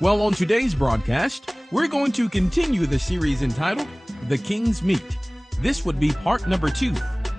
Well, on today's broadcast, we're going to continue the series entitled The King's Meat. This would be part number two,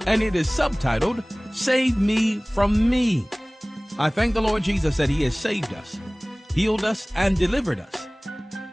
and it is subtitled Save Me from Me. I thank the Lord Jesus that He has saved us, healed us, and delivered us.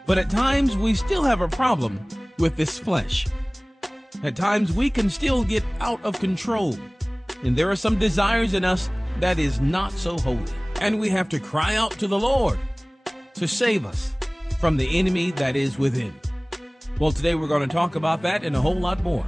But at times we still have a problem with this flesh. At times we can still get out of control, and there are some desires in us that is not so holy. And we have to cry out to the Lord to save us from the enemy that is within. Well, today we're going to talk about that and a whole lot more.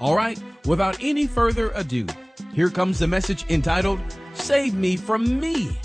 All right, without any further ado, here comes the message entitled Save Me from Me,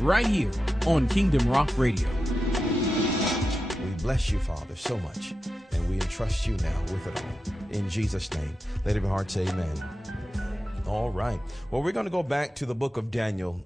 right here on Kingdom Rock Radio. We bless you, Father, so much, and we entrust you now with it all. In Jesus' name, let every heart say amen. All right. Well, we're going to go back to the book of Daniel.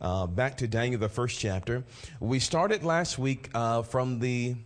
Uh, back to Daniel, the first chapter. We started last week uh, from the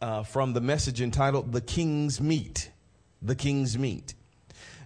uh, from the message entitled "The King's Meat." The King's Meat,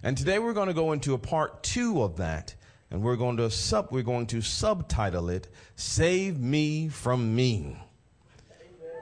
and today we're going to go into a part two of that, and we're going to sub we're going to subtitle it "Save Me from Me."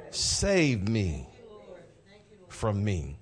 Save me from me.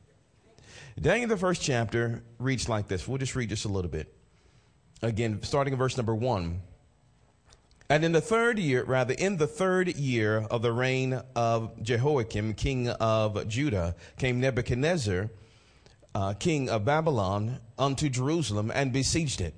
Daniel, the first chapter, reads like this. We'll just read just a little bit. Again, starting in verse number one. And in the third year, rather, in the third year of the reign of Jehoiakim, king of Judah, came Nebuchadnezzar, uh, king of Babylon, unto Jerusalem and besieged it.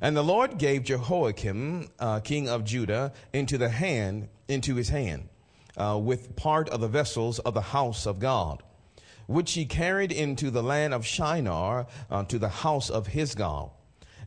And the Lord gave Jehoiakim, uh, king of Judah, into the hand, into his hand, uh, with part of the vessels of the house of God, which he carried into the land of Shinar, uh, to the house of his God.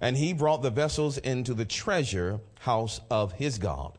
And he brought the vessels into the treasure house of his God.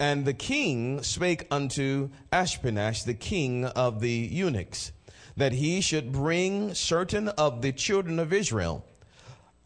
And the king spake unto Ashpenaz, the king of the eunuchs, that he should bring certain of the children of Israel,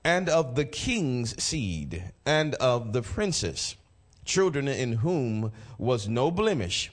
and of the king's seed, and of the princes, children in whom was no blemish,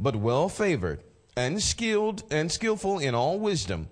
but well favored, and skilled and skillful in all wisdom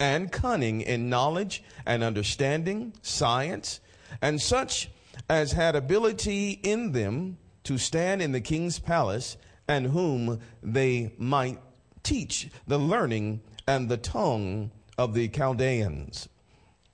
and cunning in knowledge and understanding, science, and such as had ability in them to stand in the king's palace, and whom they might teach the learning and the tongue of the Chaldeans.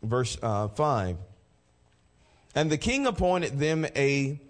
Verse uh, 5. And the king appointed them a,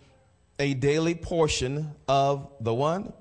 a daily portion of the one?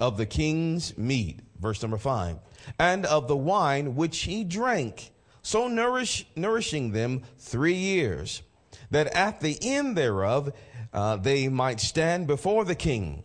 Of the king's meat. Verse number 5 and of the wine which he drank, so nourish, nourishing them three years, that at the end thereof uh, they might stand before the king.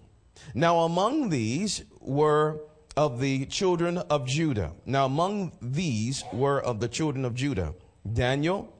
Now among these were of the children of Judah. Now among these were of the children of Judah Daniel,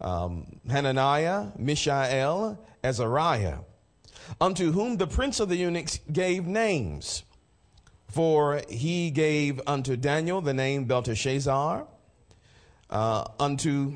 um, Hananiah, Mishael, Azariah, unto whom the prince of the eunuchs gave names for he gave unto Daniel the name Belteshazzar, uh, unto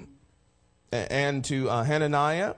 and to uh, Hananiah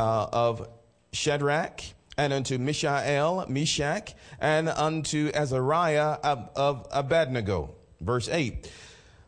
uh, of Shadrach, and unto Mishael, Meshach, and unto Azariah of, of Abednego. Verse 8.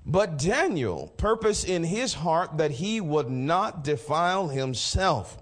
But Daniel purposed in his heart that he would not defile himself.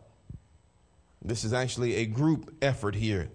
This is actually a group effort here.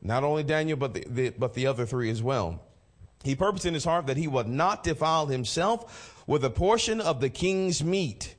Not only Daniel, but the, the, but the other three as well. He purposed in his heart that he would not defile himself with a portion of the king's meat,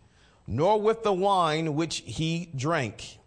nor with the wine which he drank.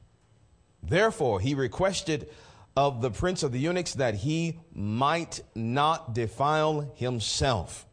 Therefore, he requested of the prince of the eunuchs that he might not defile himself.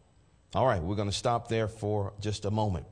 All right, we're going to stop there for just a moment.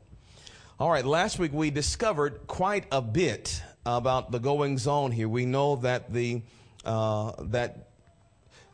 All right, last week we discovered quite a bit about the goings on here. We know that the uh, that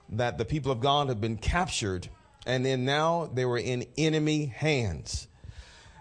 that the people of God have been captured, and then now they were in enemy hands.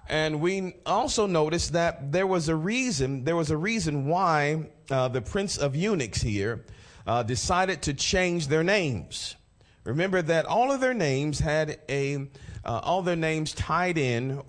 And we also noticed that there was a reason. There was a reason why uh, the prince of eunuchs here uh, decided to change their names. Remember that all of their names had a uh, all their names tied in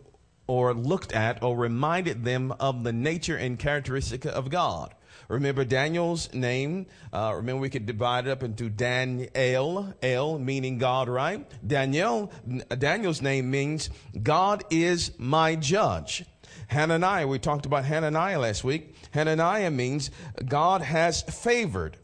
or looked at or reminded them of the nature and characteristic of God. Remember Daniel's name. Uh, remember we could divide it up into Daniel, El meaning God, right? Daniel, Daniel's name means God is my judge. Hananiah, we talked about Hananiah last week. Hananiah means God has favored.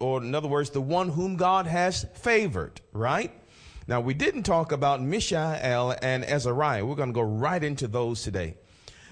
or in other words, the one whom God has favored, right? Now, we didn't talk about Mishael and Azariah. We're going to go right into those today.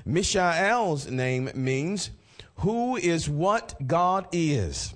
Mishael's name means who is what God is.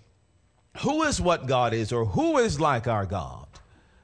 Who is what God is, or who is like our God?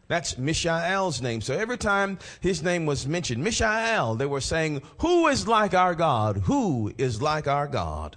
That's Mishael's name. So every time his name was mentioned, Mishael, they were saying, Who is like our God? Who is like our God?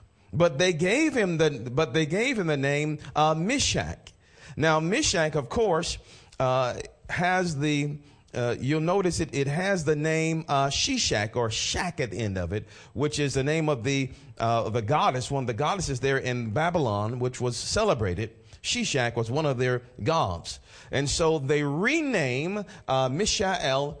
But they gave him the, but they gave him the name uh, Meshach. Now, Meshach, of course, uh, has the uh, you'll notice it, it has the name uh, Shishak or Shak at the end of it, which is the name of the, uh, the goddess, one of the goddesses there in Babylon, which was celebrated. Shishak was one of their gods. And so they rename uh, Mishael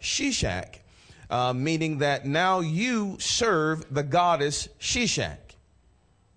Shishak, uh, meaning that now you serve the goddess Shishak.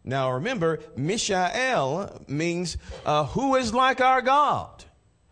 Now remember, Mishael means uh, who is like our God.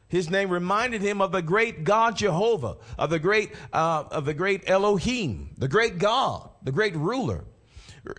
His name reminded him of the great God Jehovah, of the great, uh, of the great Elohim, the great God, the great ruler.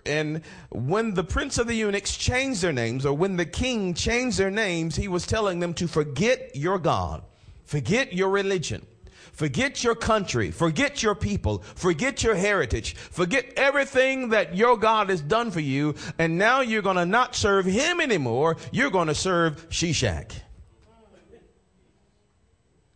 And when the prince of the eunuchs changed their names, or when the king changed their names, he was telling them to forget your God, forget your religion, forget your country, forget your people, forget your heritage, forget everything that your God has done for you, and now you're going to not serve him anymore. You're going to serve Shishak.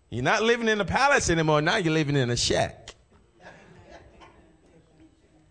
You're not living in a palace anymore. Now you're living in a shack.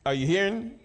Are you hearing?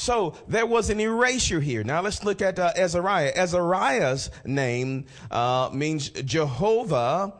So there was an erasure here. Now let's look at uh, Azariah. Azariah's name uh, means Jehovah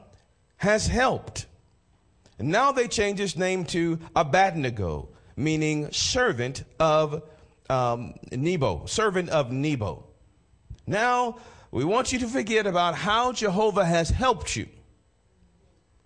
has helped. And now they change his name to Abednego, meaning servant of um, Nebo, servant of Nebo. Now we want you to forget about how Jehovah has helped you.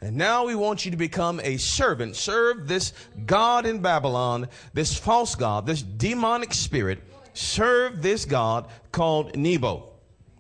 And now we want you to become a servant. Serve this God in Babylon, this false God, this demonic spirit. Serve this God called Nebo.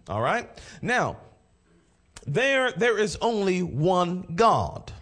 All right? Now, there, there is only one God.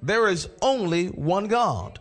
There is only one God.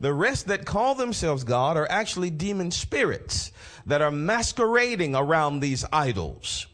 The rest that call themselves God are actually demon spirits that are masquerading around these idols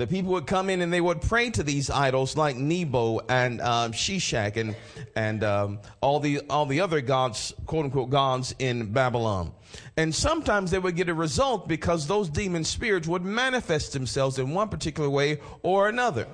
the people would come in and they would pray to these idols like Nebo and um, Shishak and and um, all the all the other gods, quote unquote gods in Babylon. And sometimes they would get a result because those demon spirits would manifest themselves in one particular way or another.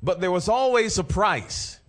But there was always a price.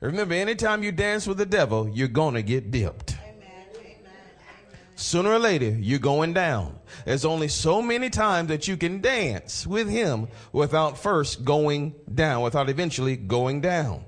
Remember, anytime you dance with the devil, you're gonna get dipped. Sooner or later, you're going down. There's only so many times that you can dance with him without first going down, without eventually going down.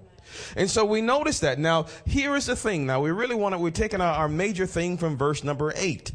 And so we notice that. Now, here is the thing. Now, we really want to, we're taking our, our major thing from verse number eight.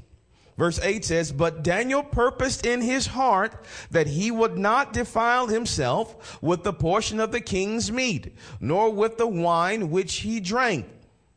Verse 8 says, But Daniel purposed in his heart that he would not defile himself with the portion of the king's meat, nor with the wine which he drank.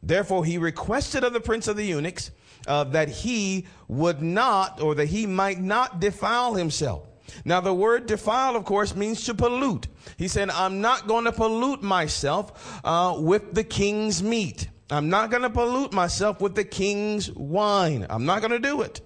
Therefore he requested of the prince of the eunuchs uh, that he would not or that he might not defile himself. Now, the word defile, of course, means to pollute. He said, I'm not going to pollute myself uh, with the king's meat. I'm not going to pollute myself with the king's wine. I'm not going to do it.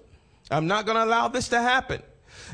I'm not going to allow this to happen.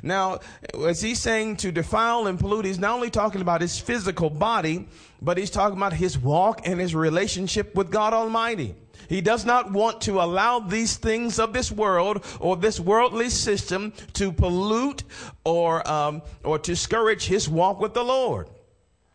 Now, as he's saying to defile and pollute, he's not only talking about his physical body, but he's talking about his walk and his relationship with God Almighty. He does not want to allow these things of this world or this worldly system to pollute or, um, or discourage his walk with the Lord.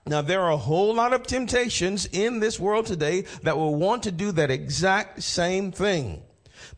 Now, there are a whole lot of temptations in this world today that will want to do that exact same thing.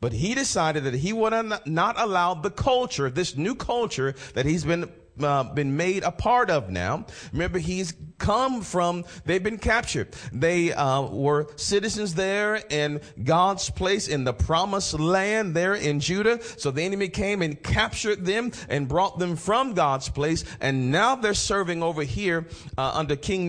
But he decided that he would not allow the culture, this new culture that he's been uh, been made a part of now. Remember, he's come from, they've been captured. They uh, were citizens there in God's place in the promised land there in Judah. So the enemy came and captured them and brought them from God's place. And now they're serving over here uh, under King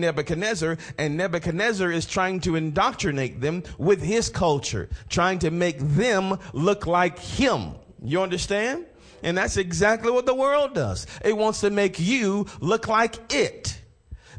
Nebuchadnezzar. And Nebuchadnezzar is trying to indoctrinate them with his culture, trying to make them look like him. You understand? And that's exactly what the world does. It wants to make you look like it.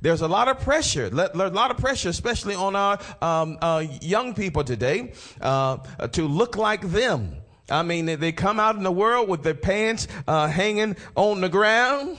There's a lot of pressure, a lot of pressure, especially on our um, uh, young people today, uh, to look like them. I mean, they come out in the world with their pants uh, hanging on the ground,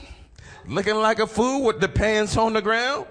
looking like a fool with the pants on the ground.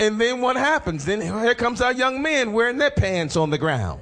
And then what happens? Then here comes our young men wearing their pants on the ground.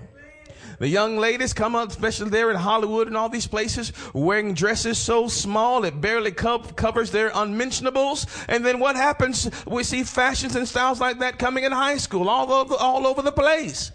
The young ladies come out, especially there in Hollywood and all these places, wearing dresses so small it barely co- covers their unmentionables. And then what happens? We see fashions and styles like that coming in high school all over, all over the place.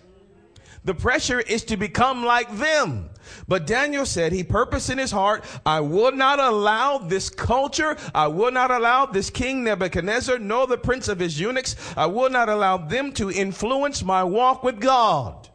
The pressure is to become like them. But Daniel said he purposed in his heart, I will not allow this culture, I will not allow this king Nebuchadnezzar, nor the prince of his eunuchs, I will not allow them to influence my walk with God.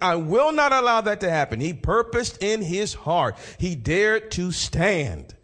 I will not allow that to happen. He purposed in his heart. He dared to stand.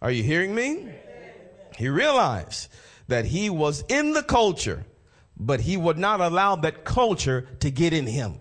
Are you hearing me? He realized that he was in the culture, but he would not allow that culture to get in him.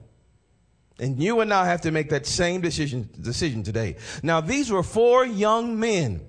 And you and I have to make that same decision, decision today. Now, these were four young men,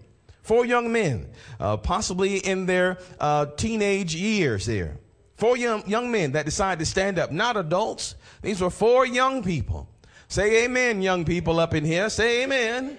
four young men, uh, possibly in their uh, teenage years there. Four young, young men that decided to stand up, not adults, these were four young people. Say amen, young people up in here. Say amen. amen.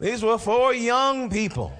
These were four young people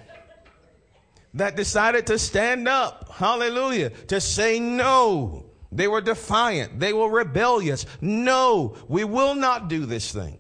that decided to stand up. Hallelujah. To say no. They were defiant. They were rebellious. No, we will not do this thing.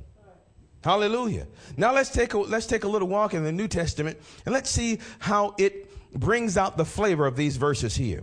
Hallelujah. Now let's take a, let's take a little walk in the New Testament and let's see how it brings out the flavor of these verses here.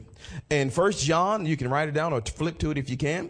In First John, you can write it down or flip to it if you can.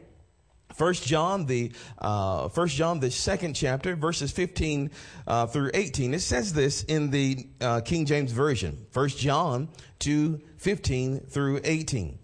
First John, the uh, First John, the second chapter, verses fifteen uh, through eighteen. It says this in the uh, King James version. First John two fifteen through eighteen,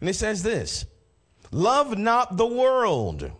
and it says this: "Love not the world,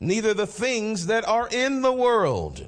neither the things that are in the world.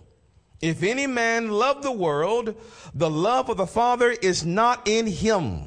If any man love the world, the love of the Father is not in him.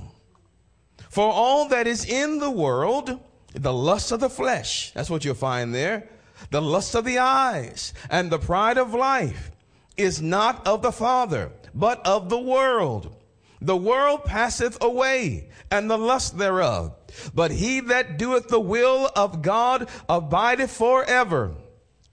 For all that is in the world." the lust of the flesh. That's what you'll find there. The lust of the eyes and the pride of life is not of the Father, but of the world. The world passeth away and the lust thereof. But he that doeth the will of God abideth forever.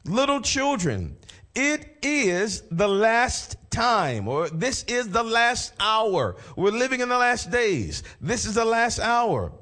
Little children, it is the last time, or this is the last hour. We're living in the last days. This is the last hour.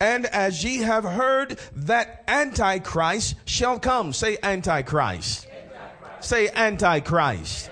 And as ye have heard that Antichrist shall come. Say Antichrist. Antichrist. Say Antichrist. Antichrist.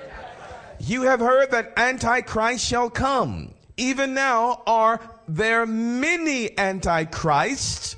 You have heard that Antichrist shall come. Even now are there many Antichrists.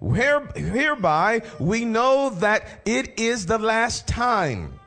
Where, hereby we know that it is the last time.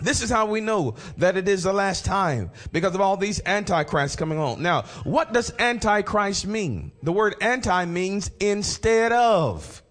This is how we know that it is the last time because of all these antichrists coming on. Now, what does antichrist mean? The word anti means instead of.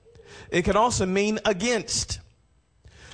It can also mean against.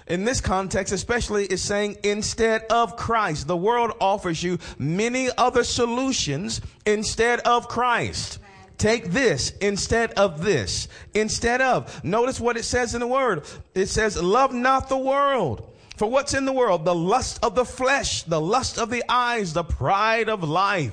In this context, especially, is saying instead of Christ. The world offers you many other solutions instead of Christ. Take this instead of this. Instead of. Notice what it says in the word. It says, love not the world for what's in the world? The lust of the flesh, the lust of the eyes, the pride of life.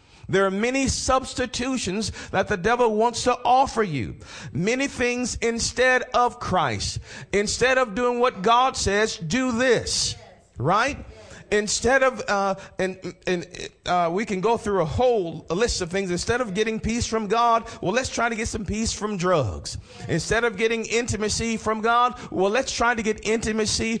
There are many substitutions that the devil wants to offer you. Many things instead of Christ. Instead of doing what God says, do this. Right? Instead of uh, and, and uh, we can go through a whole list of things. Instead of getting peace from god well let's try to get some peace from drugs. Instead of getting intimacy from god well let's try to get intimacy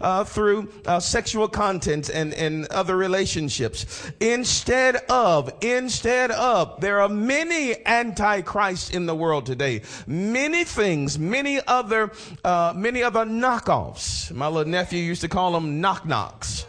uh, through uh, sexual content and, and other relationships. Instead of instead of there are many antichrists in the world today. Many things many other uh, many other knockoffs. My little nephew used to call them knock knocks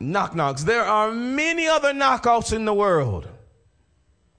knock knocks. There are many other knockoffs in the world.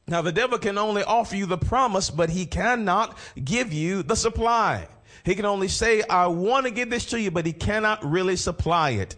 Now, the devil can only offer you the promise, but he cannot give you the supply. He can only say, I want to give this to you, but he cannot really supply it.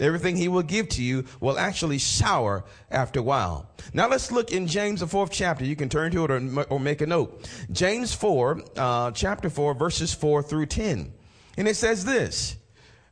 Everything he will give to you will actually sour after a while. Now let's look in James, the fourth chapter. You can turn to it or, or make a note. James 4, uh, chapter 4, verses 4 through 10. And it says this.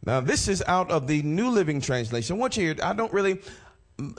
Now, this is out of the New Living Translation. What you hear, I don't really,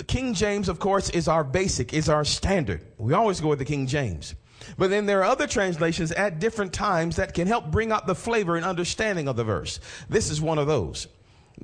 King James, of course, is our basic, is our standard. We always go with the King James. But then there are other translations at different times that can help bring out the flavor and understanding of the verse. This is one of those.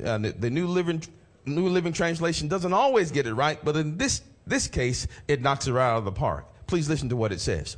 Uh, the, the, New Living New Living Translation doesn't always get it right, but in this this case, it knocks it right out of the park. Please listen to what it says.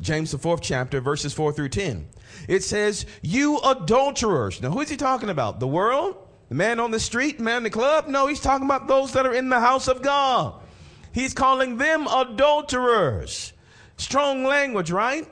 James the fourth chapter, verses four through ten. It says, "You adulterers." Now, who is he talking about? The world? The man on the street? The man in the club? No, he's talking about those that are in the house of God. He's calling them adulterers. Strong language, right?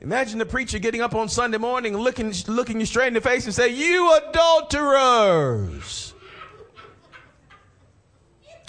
Imagine the preacher getting up on Sunday morning, looking, looking you straight in the face and say, you adulterers.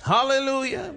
Hallelujah.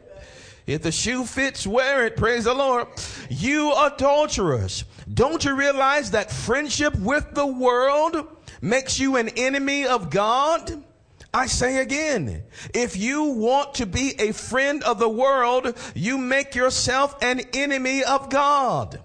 If the shoe fits, wear it. Praise the Lord. You adulterers. Don't you realize that friendship with the world makes you an enemy of God? I say again, if you want to be a friend of the world, you make yourself an enemy of God.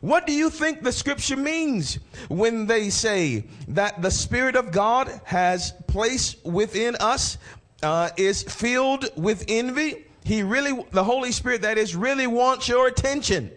What do you think the scripture means when they say that the Spirit of God has placed within us, uh, is filled with envy? He really, the Holy Spirit, that is, really wants your attention.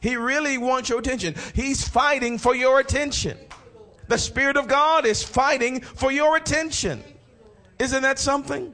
He really wants your attention. He's fighting for your attention. The Spirit of God is fighting for your attention. Isn't that something?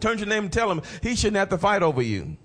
Turn your name and tell him he shouldn't have to fight over you.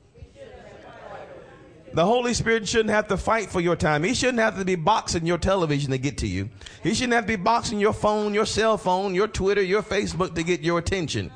The Holy Spirit shouldn't have to fight for your time. He shouldn't have to be boxing your television to get to you. He shouldn't have to be boxing your phone, your cell phone, your Twitter, your Facebook to get your attention.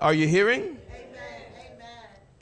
Are you hearing?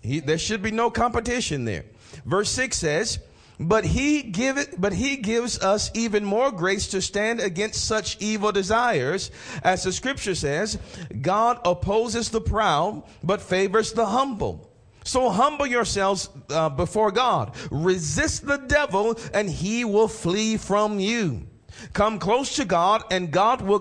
He, there should be no competition there. Verse 6 says, but he give but he gives us even more grace to stand against such evil desires. As the scripture says god opposes the proud but favors the humble. So humble yourselves uh, before god. Resist the devil and he will flee from you. Come close to god and god will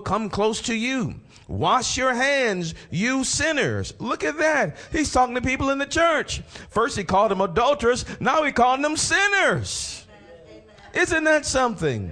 come close to you Wash your hands, you sinners. Look at that. He's talking to people in the church. First he called them adulterers. Now he called them sinners. Isn't that something?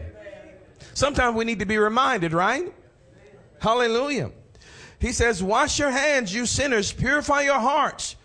Sometimes we need to be reminded, right? Hallelujah. He says, wash your hands, you sinners. Purify your hearts.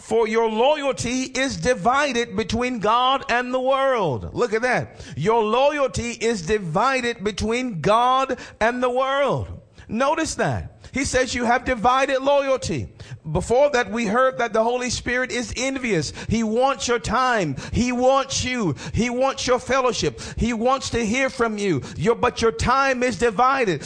For your loyalty is divided between God and the world. Look at that. Your loyalty is divided between God and the world. Notice that. He says you have divided loyalty. Before that, we heard that the Holy Spirit is envious. He wants your time. He wants you. He wants your fellowship. He wants to hear from you. Your, but your time is divided.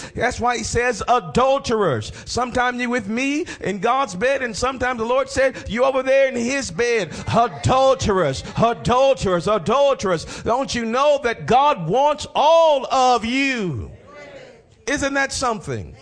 That's why he says adulterers. Sometimes you're with me in God's bed and sometimes the Lord said you over there in his bed. Adulterers, adulterers, adulterers. Don't you know that God wants all of you? Isn't that something?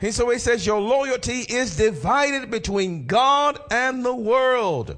And so he says, Your loyalty is divided between God and the world.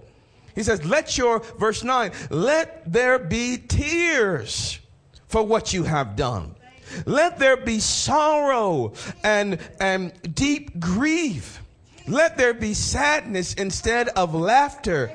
He says, Let your, verse 9, let there be tears for what you have done. Let there be sorrow and, and deep grief. Let there be sadness instead of laughter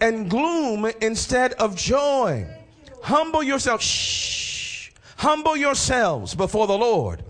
and gloom instead of joy. Humble yourself. Shh. Humble yourselves before the Lord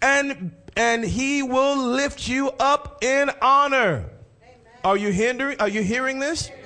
and and he will lift you up in honor. Amen. Are you hindering? Are you hearing this? Amen.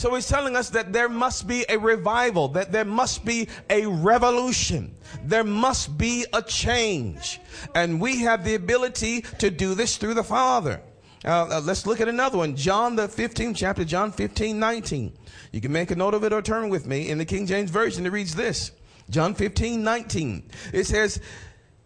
So he's telling us that there must be a revival, that there must be a revolution, there must be a change. And we have the ability to do this through the Father. Uh, uh, let's look at another one. John, the 15th chapter, John 15, 19. You can make a note of it or turn with me. In the King James Version, it reads this John 15, 19. It says,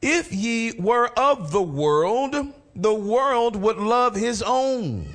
if ye were of the world, the world would love his own.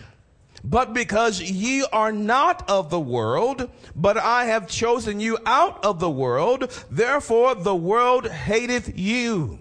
But because ye are not of the world, but I have chosen you out of the world, therefore the world hateth you.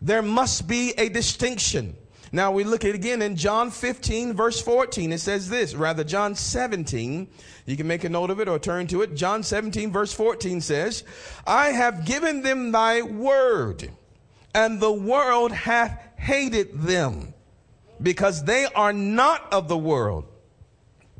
There must be a distinction. Now we look at it again in John 15 verse 14. It says this, rather John 17. You can make a note of it or turn to it. John 17 verse 14 says, I have given them thy word and the world hath hated them because they are not of the world,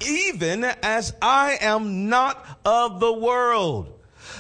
even as I am not of the world.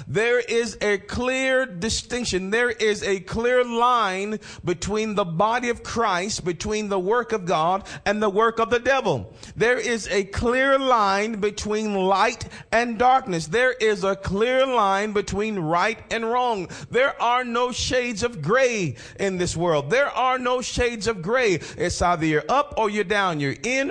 There is a clear distinction. There is a clear line between the body of Christ, between the work of God and the work of the devil. There is a clear line between light and darkness. There is a clear line between right and wrong. There are no shades of gray in this world. There are no shades of gray. It's either you're up or you're down. You're in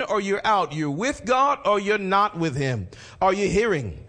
or you're out. You're with God or you're not with Him. Are you hearing?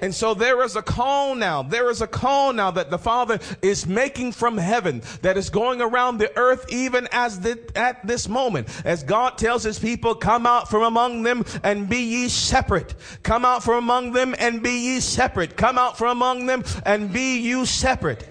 And so there is a call now. There is a call now that the Father is making from heaven that is going around the earth even as the, at this moment. As God tells his people, come out from among them and be ye separate. Come out from among them and be ye separate. Come out from among them and be you separate.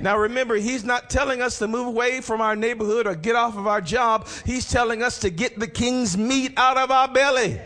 Now remember, he's not telling us to move away from our neighborhood or get off of our job. He's telling us to get the king's meat out of our belly.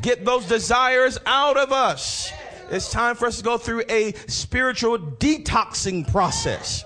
Get those desires out of us. It's time for us to go through a spiritual detoxing process.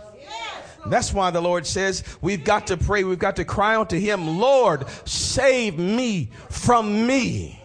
That's why the Lord says we've got to pray. We've got to cry out to Him, Lord, save me from me.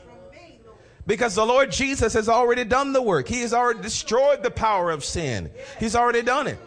Because the Lord Jesus has already done the work. He has already destroyed the power of sin. He's already done it.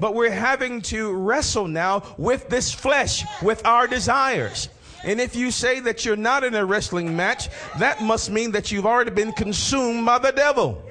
But we're having to wrestle now with this flesh, with our desires. And if you say that you're not in a wrestling match, that must mean that you've already been consumed by the devil.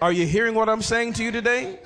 Are you hearing what I'm saying to you today?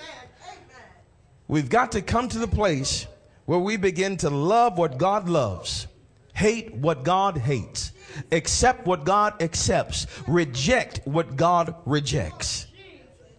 We've got to come to the place where we begin to love what God loves, hate what God hates, accept what God accepts, reject what God rejects.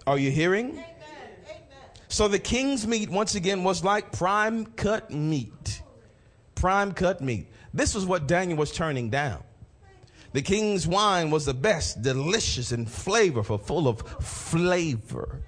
Are you hearing? So the king's meat, once again, was like prime cut meat. Prime cut meat. This was what Daniel was turning down. The king's wine was the best, delicious and flavorful, full of flavor.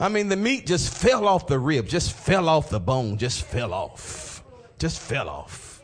I mean, the meat just fell off the rib, just fell off the bone, just fell off, just fell off.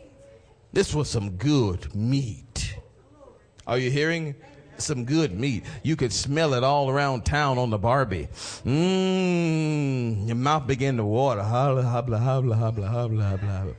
This was some good meat. Are you hearing? Some good meat. You could smell it all around town on the Barbie. Mmm. Your mouth began to water. Habla, habla, habla, habla, habla, habla.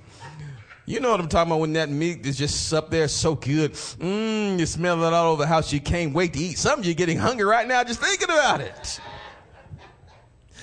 You know what I'm talking about when that meat is just up there so good. Mmm, you smell it all over the house. You can't wait to eat. Some of you getting hungry right now just thinking about it.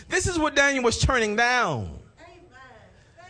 This is what Daniel was turning down.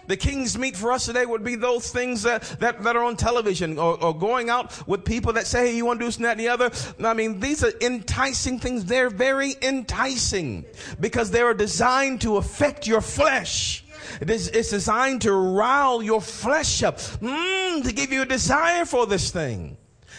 The king's meat for us today would be those things that, that, that are on television or, or going out with people that say, hey, you want to do this and that and the other. I mean, these are enticing things. They're very enticing because they are designed to affect your flesh. It is, it's designed to rile your flesh up, mm, to give you a desire for this thing.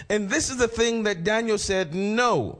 And this is the thing that Daniel said, no,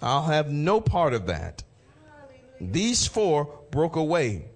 I'll have no part of that. These four broke away.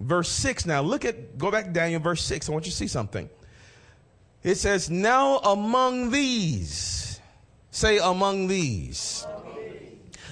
Verse 6 now, look at, go back to Daniel, verse 6. I want you to see something. It says, Now among these, say among these.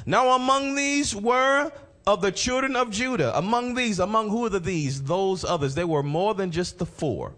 Now among these were of the children of Judah, among these, among who are the these? Those others. They were more than just the four.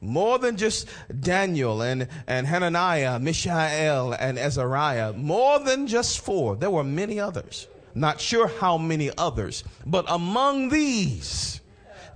More than just Daniel and, and Hananiah, Mishael, and Azariah. More than just four. There were many others. Not sure how many others. But among these,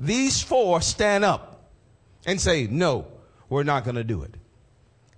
these four stand up and say, no, we're not going to do it.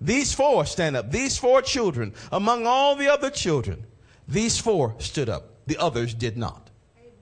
These four stand up. These four children, among all the other children, these four stood up. The others did not. Amen.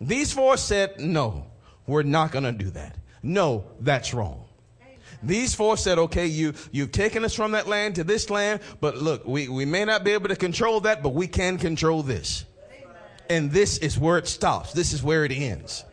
These four said, no, we're not going to do that. No, that's wrong. Amen. These four said, okay, you, you've taken us from that land to this land, but look, we, we may not be able to control that, but we can control this. Amen. And this is where it stops. This is where it ends.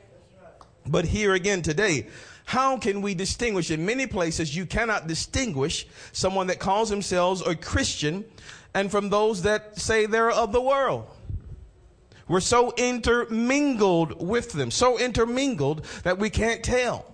But here again today, how can we distinguish? In many places, you cannot distinguish someone that calls themselves a Christian and from those that say they're of the world. We're so intermingled with them, so intermingled that we can't tell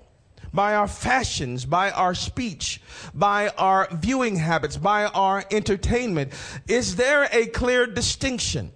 by our fashions, by our speech, by our viewing habits, by our entertainment. Is there a clear distinction?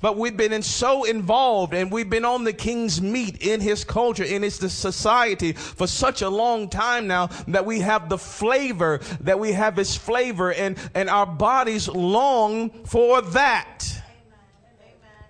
But we've been in so involved and we've been on the king's meat in his culture, in his society for such a long time now that we have the flavor, that we have his flavor and, and our bodies long for that.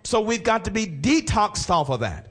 So we've got to be detoxed off of that.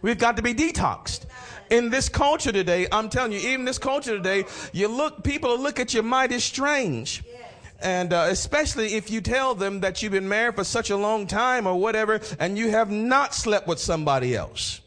We've got to be detoxed. In this culture today, I'm telling you, even this culture today, you look, people look at you mighty strange. And uh, especially if you tell them that you've been married for such a long time or whatever, and you have not slept with somebody else.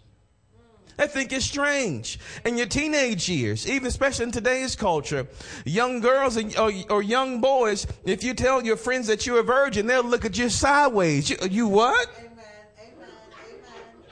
I think it's strange. In your teenage years, even especially in today's culture, young girls or, or, young boys, if you tell your friends that you're a virgin, they'll look at you sideways. You, you what?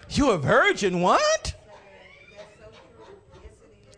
You a virgin? What?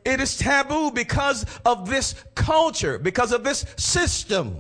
It is taboo because of this culture, because of this system.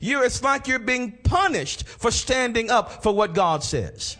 You, it's like you're being punished for standing up for what God says.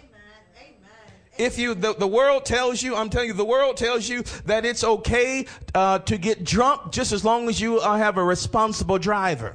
If you, the, the world tells you, I'm telling you, the world tells you that it's okay uh, to get drunk just as long as you uh, have a responsible driver.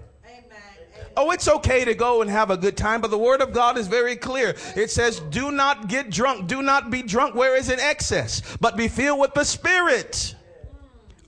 Oh, it's okay to go and have a good time, but the word of God is very clear. It says, do not get drunk. Do not be drunk where is in excess, but be filled with the Spirit.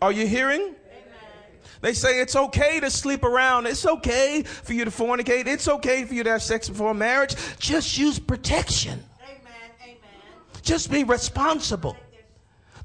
Are you hearing? They say it's okay to sleep around. It's okay for you to fornicate. It's okay for you to have sex before marriage. Just use protection. Just be responsible.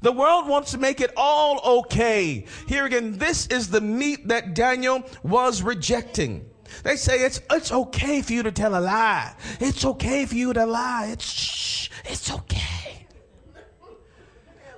The world wants to make it all okay. Here again, this is the meat that Daniel was rejecting. They say it's, it's okay for you to tell a lie. It's okay for you to lie. It's, shh, it's okay.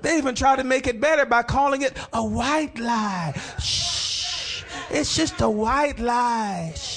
They even try to make it better by calling it a white lie. Shh, it's just a white lie. Shh.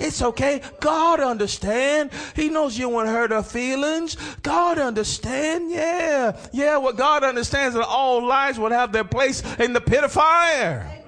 It's okay. God understand. He knows you won't hurt her feelings. God understand. Yeah. Yeah. What God understands that all lies will have their place in the pit of fire. Amen.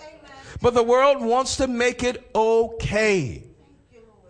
Amen. But the world wants to make it okay.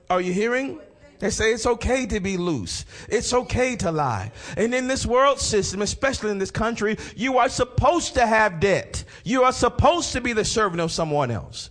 Are you hearing? They say it's okay to be loose. It's okay to lie. And in this world system, especially in this country, you are supposed to have debt. You are supposed to be the servant of someone else.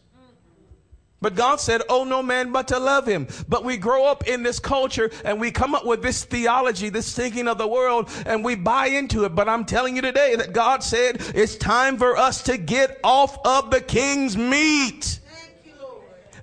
But God said, Oh, no man but to love him. But we grow up in this culture and we come up with this theology, this thinking of the world, and we buy into it. But I'm telling you today that God said it's time for us to get off of the king's meat. You,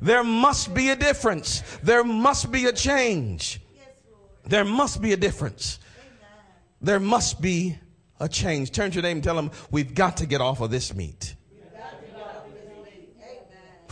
there must be a difference. There must be a change. Yes, there must be a difference. Amen. There must be a change. Turn to your name and tell them, We've got to get off of this meat.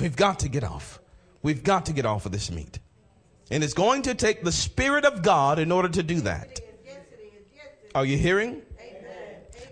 We've got to get off. We've got to get off of this meat. And it's going to take the Spirit of God in order to do that. Are you hearing?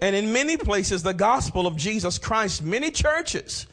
And in many places, the gospel of Jesus Christ, many churches,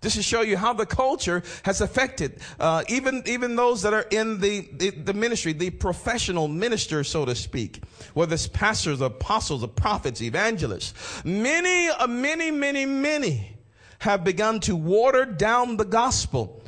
just to show you how the culture has affected uh, even even those that are in the, the, the ministry, the professional ministers, so to speak, whether it's pastors, apostles, prophets, evangelists. Many, uh, many, many, many have begun to water down the gospel.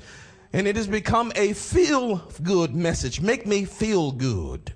And it has become a feel good message. Make me feel good.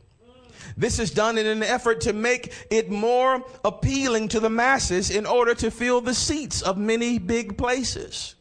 This is done in an effort to make it more appealing to the masses in order to fill the seats of many big places.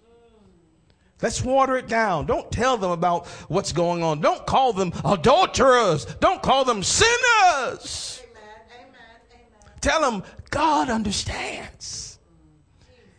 Let's water it down. Don't tell them about what's going on. Don't call them adulterers. Don't call them sinners. Amen, amen, amen. Tell them God understands.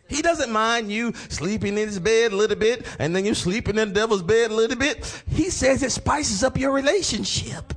He doesn't mind you sleeping in his bed a little bit and then you sleeping in the devil's bed a little bit. He says it spices up your relationship.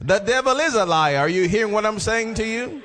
The devil is a liar. Are you hearing what I'm saying to you?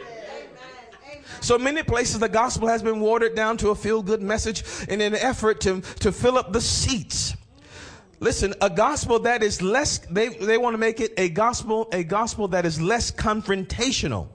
So many places the gospel has been watered down to a feel good message in an effort to, to fill up the seats. Listen, a gospel that is less, they, they want to make it a gospel, a gospel that is less confrontational.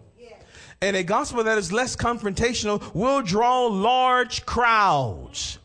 And a gospel that is less confrontational will draw large crowds.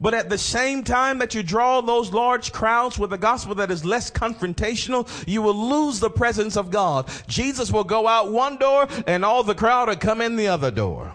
But at the same time that you draw those large crowds with a gospel that is less confrontational, you will lose the presence of God. Jesus will go out one door and all the crowd will come in the other door.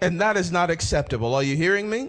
And that is not acceptable. Are you hearing me?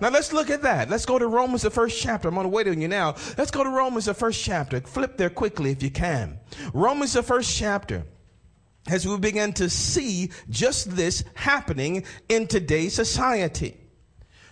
Now let's look at that. Let's go to Romans, the first chapter. I'm going to wait on you now. Let's go to Romans, the first chapter. Flip there quickly if you can. Romans, the first chapter as we begin to see just this happening in today's society.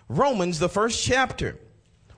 Romans, the first chapter.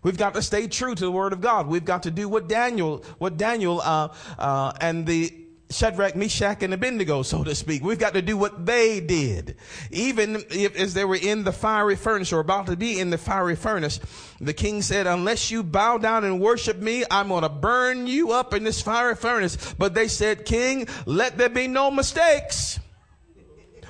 We've got to stay true to the word of God. We've got to do what Daniel, what Daniel, uh, uh, and the Shadrach, Meshach, and Abednego, so to speak. We've got to do what they did. Even if as they were in the fiery furnace or about to be in the fiery furnace, the king said, unless you bow down and worship me, I'm going to burn you up in this fiery furnace. But they said, king, let there be no mistakes.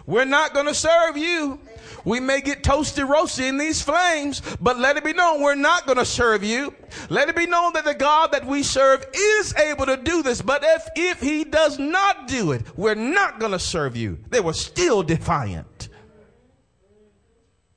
We're not going to serve you. We may get toasty roasty in these flames, but let it be known we're not going to serve you. Let it be known that the God that we serve is able to do this. But if, if he does not do it, we're not going to serve you. They were still defiant.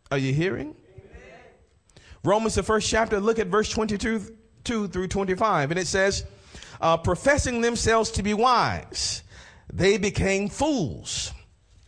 Are you hearing? Romans, the first chapter, look at verse 22 2 through 25. And it says, uh, professing themselves to be wise, they became fools.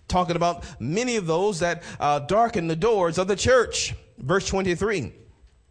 Talking about many of those that uh, darken the doors of the church. Verse 23,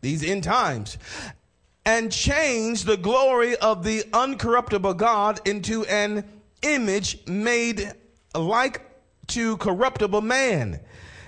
these end times. And change the glory of the uncorruptible God into an image made like to corruptible man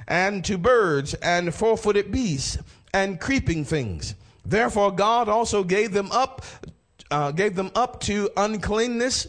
and to birds and four footed beasts and creeping things. Therefore, God also gave them up, uh, gave them up to uncleanness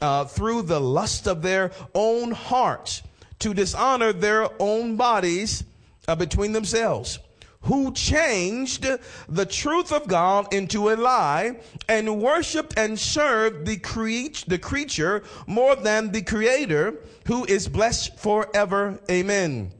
uh, through the lust of their own hearts, to dishonor their own bodies uh, between themselves. Who changed the truth of God into a lie and worshiped and served the, cre- the creature more than the creator who is blessed forever. Amen.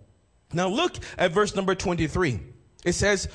Now look at verse number 23. It says,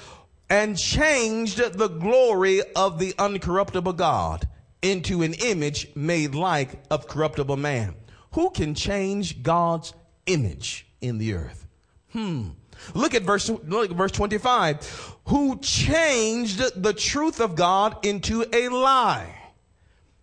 and changed the glory of the uncorruptible God into an image made like of corruptible man. Who can change God's image in the earth? Hmm. Look at verse, look at verse 25. Who changed the truth of God into a lie.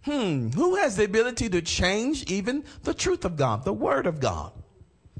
Hmm. Who has the ability to change even the truth of God, the word of God?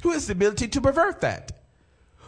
Who has the ability to pervert that?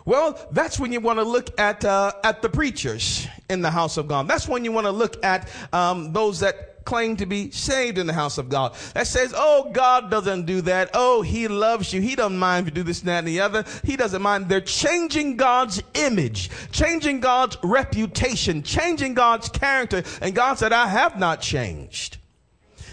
Well, that's when you want to look at uh, at the preachers in the house of God. That's when you want to look at um, those that claim to be saved in the house of God. That says, "Oh, God doesn't do that. Oh, He loves you. He doesn't mind if you do this, and that, and the other. He doesn't mind." They're changing God's image, changing God's reputation, changing God's character. And God said, "I have not changed."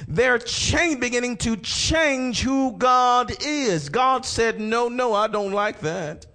They're change, beginning to change who God is. God said, "No, no, I don't like that."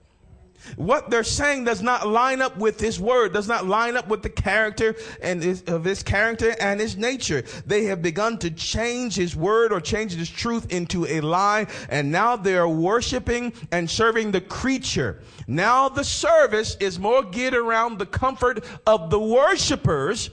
What they're saying does not line up with his word, does not line up with the character and his, of his character and his nature. They have begun to change his word or change his truth into a lie, and now they are worshiping and serving the creature. Now the service is more geared around the comfort of the worshipers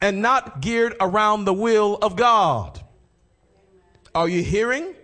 and not geared around the will of God. Are you hearing?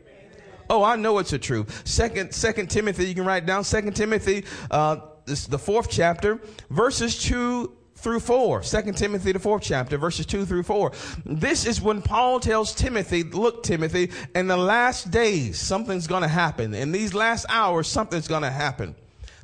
Oh, I know it's a truth. Second, Second Timothy, you can write down Second Timothy, uh, this the fourth chapter, verses two through 4. 2 Timothy, the fourth chapter, verses 2 through 4. This is when Paul tells Timothy, look, Timothy, in the last days, something's going to happen. In these last hours, something's going to happen.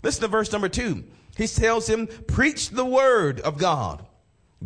Listen to verse number 2. He tells him, preach the word of God.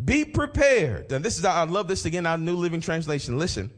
Be prepared. And this is, I love this again, our New Living Translation. Listen.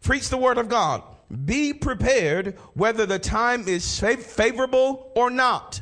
Preach the word of God be prepared whether the time is favorable or not.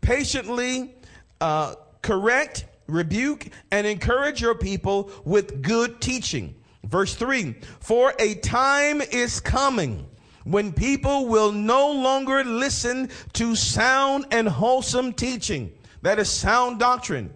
Patiently uh, correct, rebuke, and encourage your people with good teaching. Verse 3 For a time is coming when people will no longer listen to sound and wholesome teaching. That is sound doctrine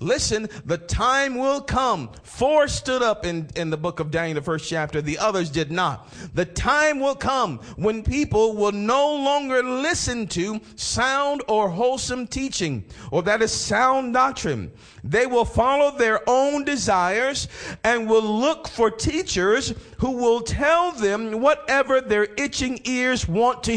Listen, the time will come. Four stood up in, in the book of Daniel, the first chapter. The others did not. The time will come when people will no longer listen to sound or wholesome teaching, or that is sound doctrine. They will follow their own desires and will look for teachers who will tell them whatever their itching ears want to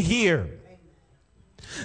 hear.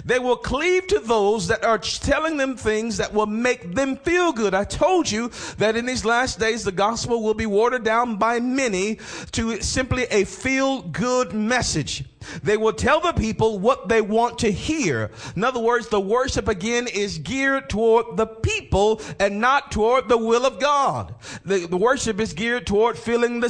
They will cleave to those that are telling them things that will make them feel good. I told you that in these last days, the gospel will be watered down by many to simply a feel good message. They will tell the people what they want to hear. In other words, the worship again is geared toward the people and not toward the will of God. The, the worship is geared toward filling the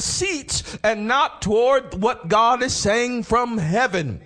seats and not toward what God is saying from heaven.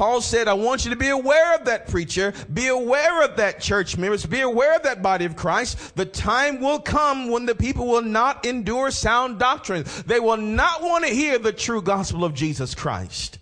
Paul said, I want you to be aware of that preacher, be aware of that church members, be aware of that body of Christ. The time will come when the people will not endure sound doctrine. They will not want to hear the true gospel of Jesus Christ.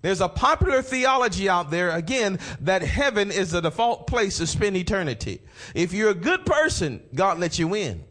There's a popular theology out there, again, that heaven is the default place to spend eternity. If you're a good person, God lets you in.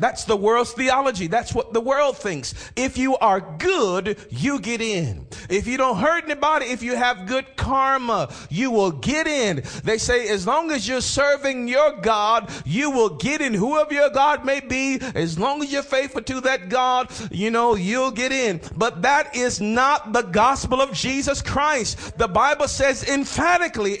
That's the world's theology. That's what the world thinks. If you are good, you get in. If you don't hurt anybody, if you have good karma, you will get in. They say as long as you're serving your God, you will get in. Whoever your God may be, as long as you're faithful to that God, you know, you'll get in. But that is not the gospel of Jesus Christ. The Bible says emphatically,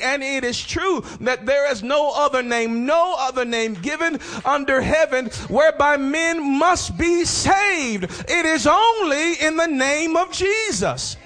and it is true, that there is no other name, no other name given under heaven whereby men must be saved. It is only in the name of Jesus.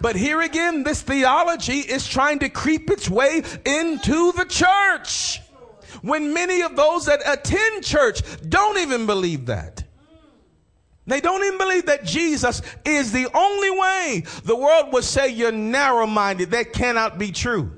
But here again, this theology is trying to creep its way into the church. When many of those that attend church don't even believe that. They don't even believe that Jesus is the only way. The world would say you're narrow minded. That cannot be true.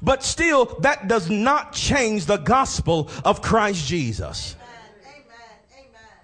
But still, that does not change the gospel of Christ Jesus.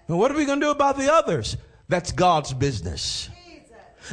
And what are we going to do about the others? That's God's business.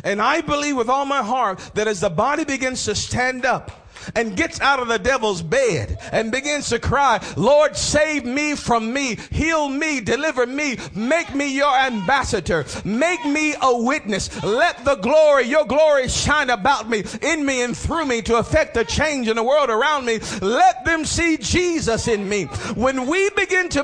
And I believe with all my heart that as the body begins to stand up, and gets out of the devil's bed and begins to cry, Lord, save me from me, heal me, deliver me, make me your ambassador, make me a witness. Let the glory, your glory shine about me, in me and through me to affect a change in the world around me. Let them see Jesus in me. When we begin to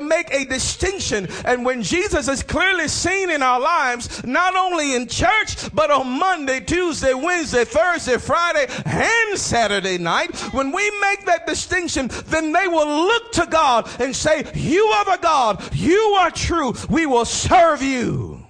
make a distinction and when Jesus is clearly seen in our lives, not only in church, but on Monday, Tuesday, Wednesday, Thursday, Friday, and Saturday night, night, when we make that distinction, then they will look to God and say, You are the God, you are true, we will serve you.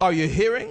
Are you hearing?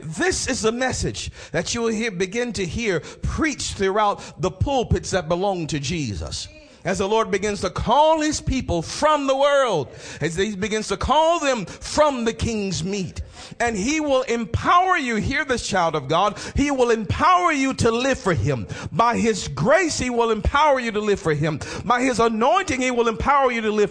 This is the message that you will hear, begin to hear preached throughout the pulpits that belong to Jesus as the Lord begins to call his people from the world, as he begins to call them from the king's meat. And he will empower you, hear this child of God, he will empower you to live for him. By his grace, he will empower you to live for him. By his anointing, he will empower you to live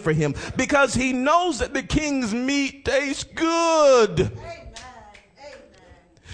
for him because he knows that the king's meat tastes good.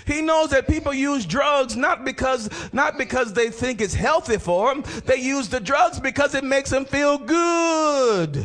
He knows that people use drugs not because not because they think it's healthy for them. They use the drugs because it makes them feel good.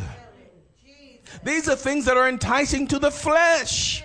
These are things that are enticing to the flesh.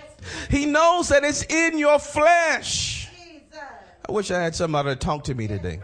He knows that it's in your flesh. I wish I had somebody to talk to me today.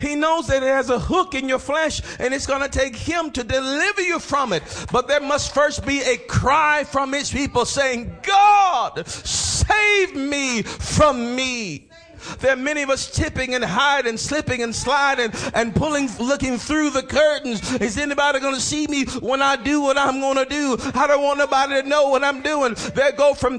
He knows that it has a hook in your flesh and it's going to take him to deliver you from it. But there must first be a cry from his people saying, God, save me from me. There are many of us tipping and hiding, slipping and sliding and pulling, looking through the curtains. Is anybody going to see me when I do what I'm going to do? I don't want nobody to know what I'm doing. They go from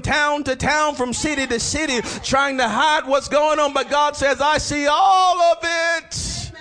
town to town, from city to city, trying to hide what's going on. But God says, I see all of it.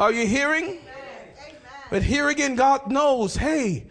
Are you hearing? But here again, God knows, hey,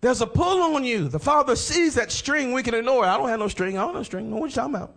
there's a pull on you. The Father sees that string we can ignore. it. I don't have no string. I don't have no string. What are you talking about?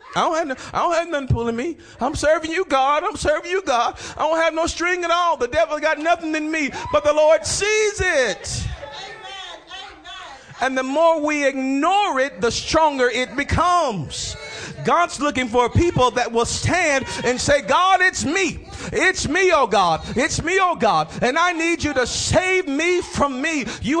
I don't, have no, I don't have nothing pulling me. I'm serving you, God. I'm serving you, God. I don't have no string at all. The devil got nothing in me, but the Lord sees it. Amen. Amen. And the more we ignore it, the stronger it becomes. God's looking for people that will stand and say, God, it's me. It's me, oh God. It's me, oh God. And I need you to save me from me. You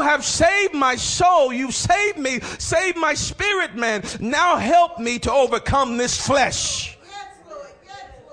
have saved my soul. You've saved me. Save my spirit, man. Now help me to overcome this flesh.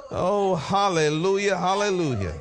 Oh, hallelujah, hallelujah.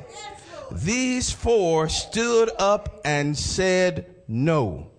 These four stood up and said, No.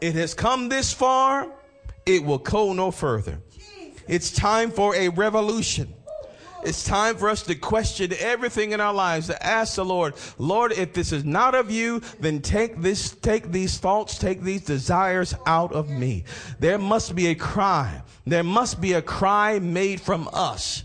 It has come this far, it will go no further. It's time for a revolution. It's time for us to question everything in our lives, to ask the Lord, Lord, if this is not of you, then take this, take these thoughts, take these desires out of me. There must be a cry. There must be a cry made from us.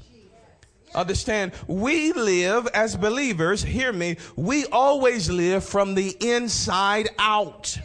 Understand, we live as believers, hear me, we always live from the inside out.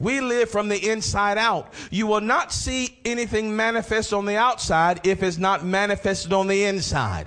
We live from the inside out. You will not see anything manifest on the outside if it's not manifested on the inside.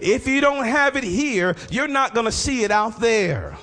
If you don't have it here, you're not going to see it out there.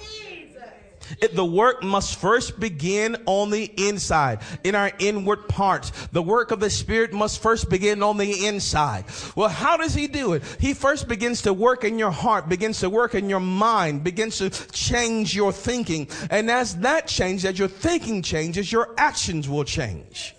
It, the work must first begin on the inside, in our inward parts. The work of the Spirit must first begin on the inside. Well, how does He do it? He first begins to work in your heart, begins to work in your mind, begins to change your thinking. And as that changes, as your thinking changes, your actions will change.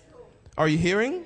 Are you hearing?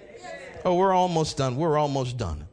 Oh, we're almost done. We're almost done.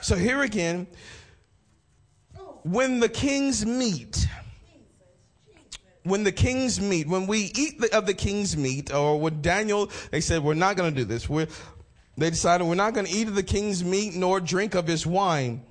So here again, when the kings meat, when the king's meat, when we eat the, of the king's meat, or when Daniel, they said, we're not going to do this. We're, they decided we're not going to eat of the king's meat nor drink of his wine.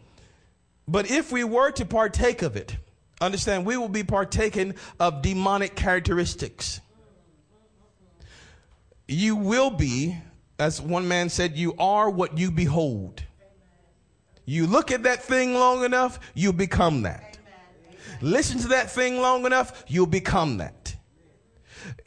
But if we were to partake of it, understand, we will be partaking of demonic characteristics. You will be, as one man said, you are what you behold. You look at that thing long enough, you become that. Listen to that thing long enough, you'll become that.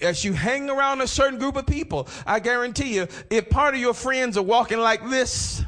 As you hang around a certain group of people, I guarantee you, if part of your friends are walking like this,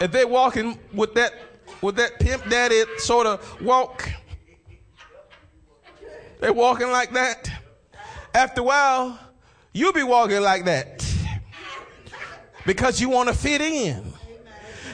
if they're walking with that with that pimp daddy sort of walk, they're walking like that. After a while, you'll be walking like that because you want to fit in.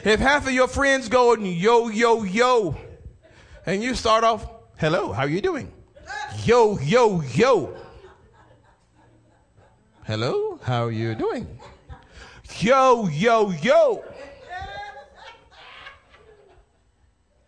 If half of your friends go and yo, yo, yo, and you start off, hello, how are you doing? Yo, yo, yo. Hello, how are you doing? Yo, yo, yo.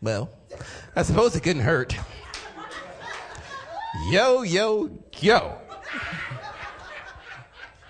Well, I suppose it couldn't hurt. Yo, yo, yo.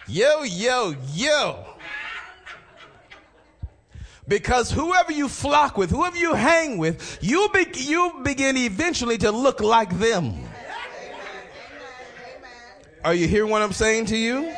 Yo, yo, yo. Because whoever you flock with, whoever you hang with, you, be, you begin eventually to look like them. Are you hearing what I'm saying to you?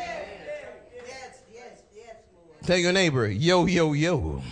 Tell your neighbor, yo, yo, yo.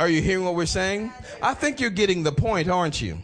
Are you hearing what we're saying? I think you're getting the point, aren't you?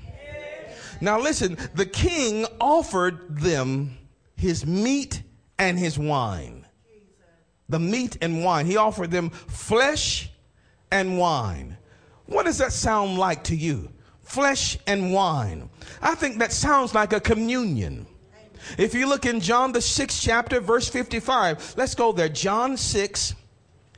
Now listen, the king offered them his meat and his wine the meat and wine. He offered them flesh and wine. What does that sound like to you? Flesh and wine. I think that sounds like a communion. If you look in John, the sixth chapter, verse 55, let's go there. John 6,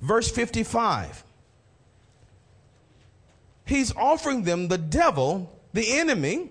verse 55. He's offering them the devil, the enemy,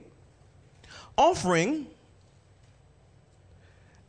offering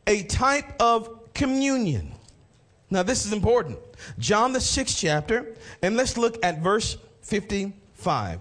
a type of communion. Now, this is important. John, the sixth chapter, and let's look at verse 55.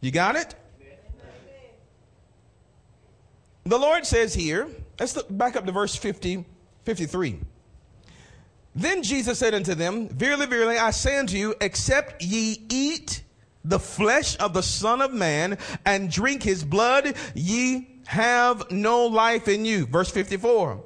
You got it? The Lord says here, let's look back up to verse 50, 53. Then Jesus said unto them, Verily, verily, I say unto you, except ye eat the flesh of the Son of Man and drink his blood, ye have no life in you. Verse 54.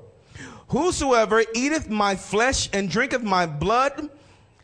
Whosoever eateth my flesh and drinketh my blood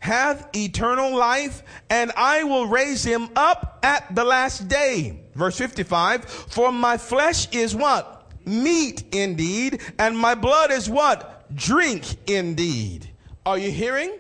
hath eternal life, and I will raise him up at the last day. Verse 55, for my flesh is what? Meat indeed, and my blood is what? Drink indeed. Are you hearing?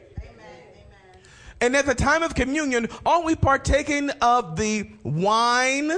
And at the time of communion, aren't we partaking of the wine?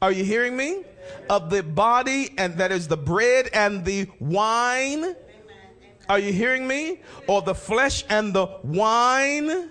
Are you hearing me? Of the body, and that is the bread and the wine. Are you hearing me? Or the flesh and the wine.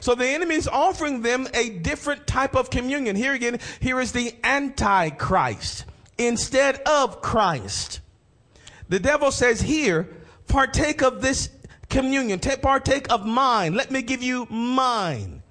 So the enemy is offering them a different type of communion. Here again, here is the Antichrist instead of Christ. The devil says, Here, partake of this communion, take, partake of mine. Let me give you mine.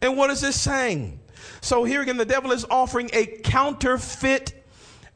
And what is this saying? So here again, the devil is offering a counterfeit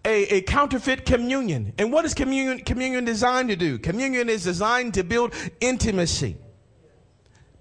a, a counterfeit communion. And what is communion, communion designed to do? Communion is designed to build intimacy.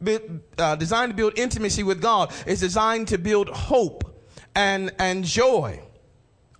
Be, uh, designed to build intimacy with God. It's designed to build hope and, and joy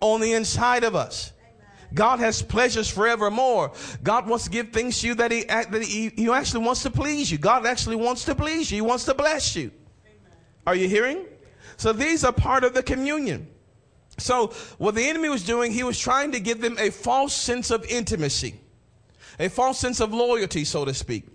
on the inside of us. God has pleasures forevermore. God wants to give things to you that he, that he, he actually wants to please you. God actually wants to please you. He wants to bless you. Are you hearing? So these are part of the communion. So, what the enemy was doing, he was trying to give them a false sense of intimacy, a false sense of loyalty, so to speak.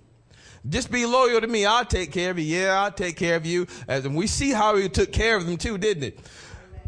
Just be loyal to me. I'll take care of you. Yeah, I'll take care of you. And we see how he took care of them too, didn't it?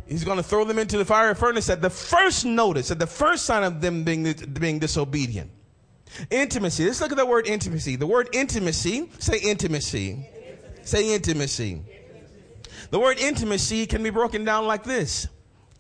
He's going to throw them into the fiery furnace at the first notice, at the first sign of them being, being disobedient. Intimacy. Let's look at the word intimacy. The word intimacy, say intimacy. intimacy. Say intimacy. The word intimacy can be broken down like this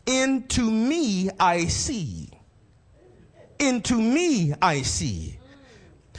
Into me I see. Into me I see.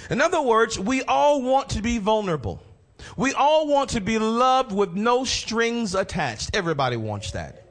In other words, we all want to be vulnerable. We all want to be loved with no strings attached. Everybody wants that.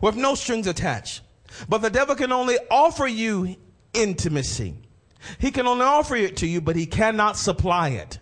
With no strings attached. But the devil can only offer you intimacy. He can only offer it to you, but he cannot supply it.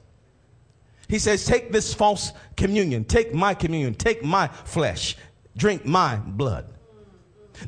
He says, Take this false communion, take my communion, take my flesh, drink my blood.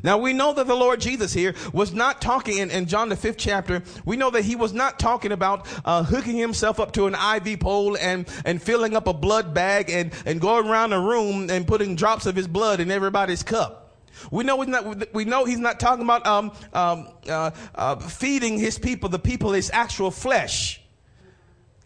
Now we know that the Lord Jesus here was not talking in, in John the fifth chapter. We know that he was not talking about uh, hooking himself up to an IV pole and, and filling up a blood bag and, and going around the room and putting drops of his blood in everybody's cup. We know not. We know he's not talking about um, um, uh, uh, feeding his people, the people, his actual flesh,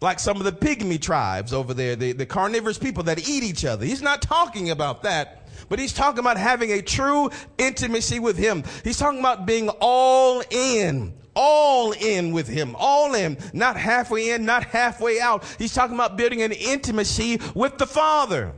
like some of the pygmy tribes over there, the, the carnivorous people that eat each other. He's not talking about that. But he's talking about having a true intimacy with him. He's talking about being all in, all in with him, all in, not halfway in, not halfway out. He's talking about building an intimacy with the Father.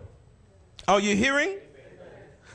Are you hearing?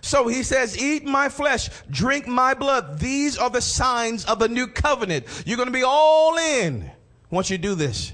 So he says, Eat my flesh, drink my blood. These are the signs of the new covenant. You're going to be all in once you do this.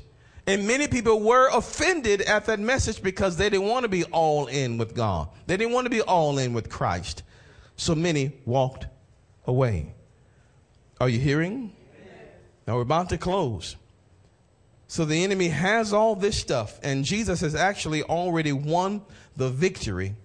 And many people were offended at that message because they didn't want to be all in with God. They didn't want to be all in with Christ. So many walked away. Are you hearing? Now we're about to close. So the enemy has all this stuff, and Jesus has actually already won the victory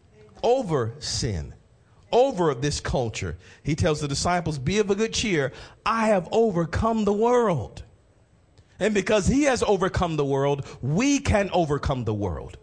over sin, over this culture. He tells the disciples, Be of a good cheer. I have overcome the world. And because he has overcome the world, we can overcome the world.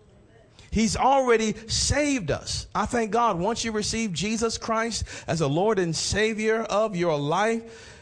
He's already saved us. I thank God once you receive Jesus Christ as a Lord and Savior of your life,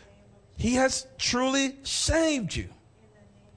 He has truly saved you.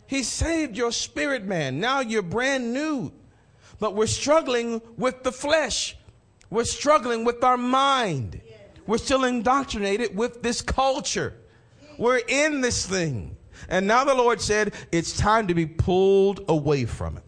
He saved your spirit man. Now you're brand new. But we're struggling with the flesh. We're struggling with our mind. We're still indoctrinated with this culture. We're in this thing. And now the Lord said, it's time to be pulled away from it.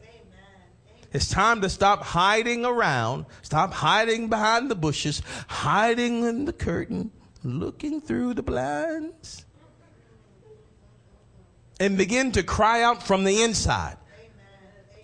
It's time to stop hiding around, stop hiding behind the bushes, hiding in the curtain, looking through the blinds, and begin to cry out from the inside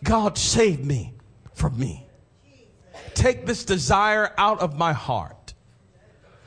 God, save me from me. Take this desire out of my heart.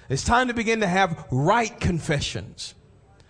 It's time to begin to have right confessions.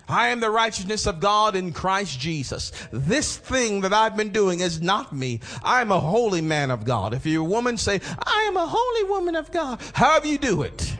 I am the righteousness of God in Christ Jesus. This thing that I've been doing is not me. I am a holy man of God. If you're a woman, say, I am a holy woman of God. However you do it,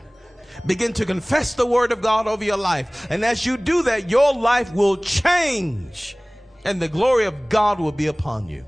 begin to confess the word of God over your life. And as you do that, your life will change and the glory of God will be upon you.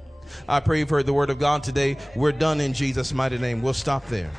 I pray you've heard the word of God today. We're done in Jesus' mighty name. We'll stop there.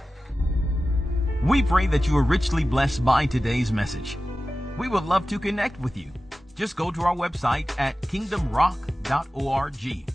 We pray that you are richly blessed by today's message. We would love to connect with you. Just go to our website at kingdomrock.org.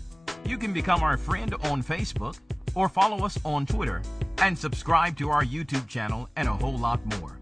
You can become our friend on Facebook or follow us on Twitter and subscribe to our YouTube channel and a whole lot more.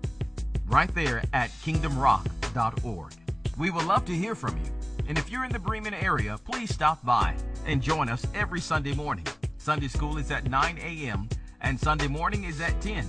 Right there at kingdomrock.org. We would love to hear from you. And if you're in the Bremen area, please stop by and join us every Sunday morning. Sunday school is at 9 a.m. and Sunday morning is at 10.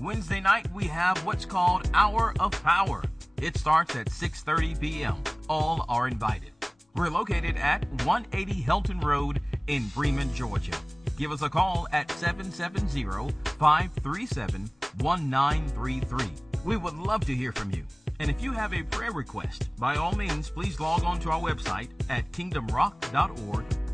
Wednesday night we have what's called Hour of Power. It starts at 6:30 p.m. All are invited. We're located at 180 Helton Road in Bremen, Georgia. Give us a call at 770-537-1933. We would love to hear from you. And if you have a prayer request, by all means, please log on to our website at kingdomrock.org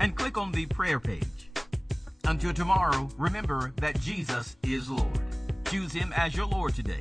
and click on the prayer page. Until tomorrow, remember that Jesus is Lord. Choose him as your Lord today.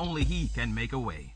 Only he can make a way.